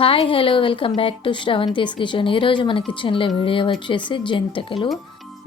Hi hello welcome back to Sravanthi's kitchen. ఈరోజు మన కిచెన్లో వీడియో వచ్చేసి జంతికలు.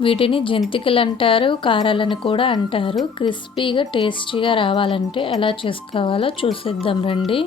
వీటిని జంతికలు అంటారు కారాలని కూడా అంటారు. క్రిస్పీగా టేస్టీగా రావాలంటే ఎలా చేసుకోవాలో చూసిద్దాం రండి.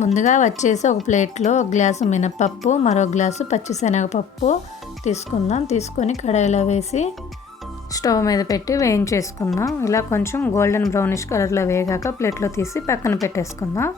ముందుగా వచ్చేసి ఒక ప్లేట్లో ఒక గ్లాసు మినపప్పు మరో గ్లాసు పచ్చిశనగపప్పు తీసుకుందాం. తీసుకొని కడాయిలో వేసి స్టవ్ మీద పెట్టి వేయించేసుకుందాం. ఇలా కొంచెం గోల్డెన్ బ్రౌనిష్ కలర్లో వేగాక ప్లేట్లో తీసి పక్కన పెట్టేసుకుందాం.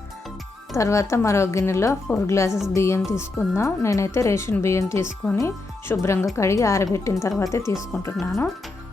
తర్వాత మరో గిన్నెలో ఫోర్ గ్లాసెస్ బియ్యం తీసుకుందాం. నేనైతే రేషన్ బియ్యం తీసుకొని శుభ్రంగా కడిగి ఆరబెట్టిన తర్వాతే తీసుకుంటున్నాను.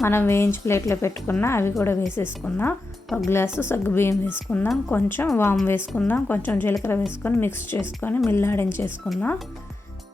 మనం వేయించి ప్లేట్లో పెట్టుకున్న అవి కూడా వేసేసుకుందాం. ఒక గ్లాసు సగ్గు బియ్యం వేసుకుందాం. కొంచెం వామ్ వేసుకుందాం. కొంచెం జీలకర్ర వేసుకొని మిక్స్ చేసుకొని మిల్లాడించేసుకుందాం.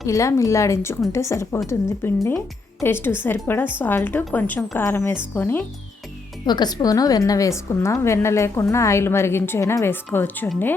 ఇలా మిల్లాడించుకుంటే సరిపోతుంది పిండి. టేస్ట్కి సరిపడా సాల్ట్ కొంచెం కారం వేసుకొని ఒక స్పూను వెన్న వేసుకుందాం. వెన్న లేకుండా ఆయిల్ మరిగించైనా వేసుకోవచ్చు అండి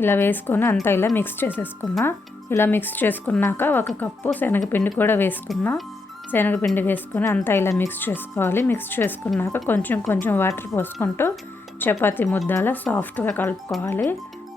ఇలా వేసుకొని అంతా ఇలా మిక్స్ చేసేసుకున్నా. ఇలా మిక్స్ చేసుకున్నాక ఒక కప్పు శనగపిండి కూడా వేసుకున్నా. శనగపిండి వేసుకొని అంతా ఇలా మిక్స్ చేసుకోవాలి. మిక్స్ చేసుకున్నాక కొంచెం కొంచెం వాటర్ పోసుకుంటూ చపాతి ముద్దాల సాఫ్ట్గా కలుపుకోవాలి.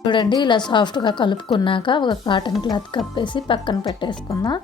చూడండి ఇలా సాఫ్ట్గా కలుపుకున్నాక ఒక కాటన్ క్లాత్ కప్పేసి పక్కన పెట్టేసుకుందాం.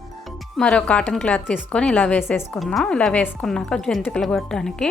మరో కాటన్ క్లాత్ తీసుకొని ఇలా వేసేసుకుందాం. ఇలా వేసుకున్నాక జంతికలు కొట్టడానికి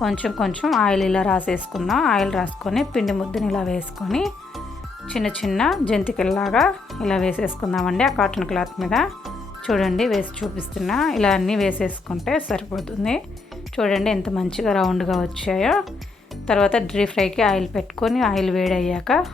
కొంచెం కొంచెం ఆయిల్ ఇలా రాసేసుకుందాం. ఆయిల్ రాసుకొని పిండి ముద్దని ఇలా వేసుకొని చిన్న చిన్న జంతికల్లాగా ఇలా వేసేసుకుందామండి ఆ కాటన్ క్లాత్ మీద. చూడండి వేసి చూపిస్తున్నా. ఇలా అన్నీ వేసేసుకుంటే సరిపోతుంది. చూడండి ఎంత మంచిగా రౌండ్గా వచ్చాయో. తర్వాత డ్రీ ఫ్రైకి ఆయిల్ పెట్టుకొని ఆయిల్ వేడయ్యాక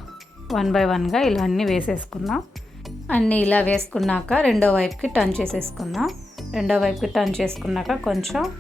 వన్ బై వన్గా ఇలా అన్నీ వేసేసుకుందాం. అన్నీ ఇలా వేసుకున్నాక రెండో వైపుకి టర్న్ చేసేసుకుందాం. రెండో వైపుకి టర్న్ చేసుకున్నాక కొంచెం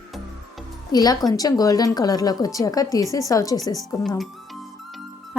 ఇలా కొంచెం గోల్డెన్ కలర్లోకి వచ్చాక తీసి సర్వ్ చేసేసుకుందాం.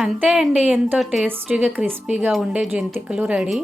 అంతే అండి ఎంతో టేస్టీగా క్రిస్పీగా ఉండే జంతికలు రెడీ.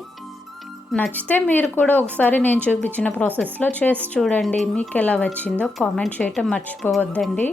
నచ్చితే మీరు కూడా ఒకసారి నేను చూపించిన ప్రాసెస్లో చేసి చూడండి మీకు ఎలా వచ్చిందో కామెంట్ చేయటం మర్చిపోవద్దండి.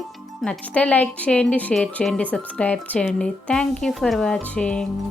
నచ్చితే లైక్ చేయండి షేర్ చేయండి సబ్స్క్రైబ్ చేయండి. Thank you for watching.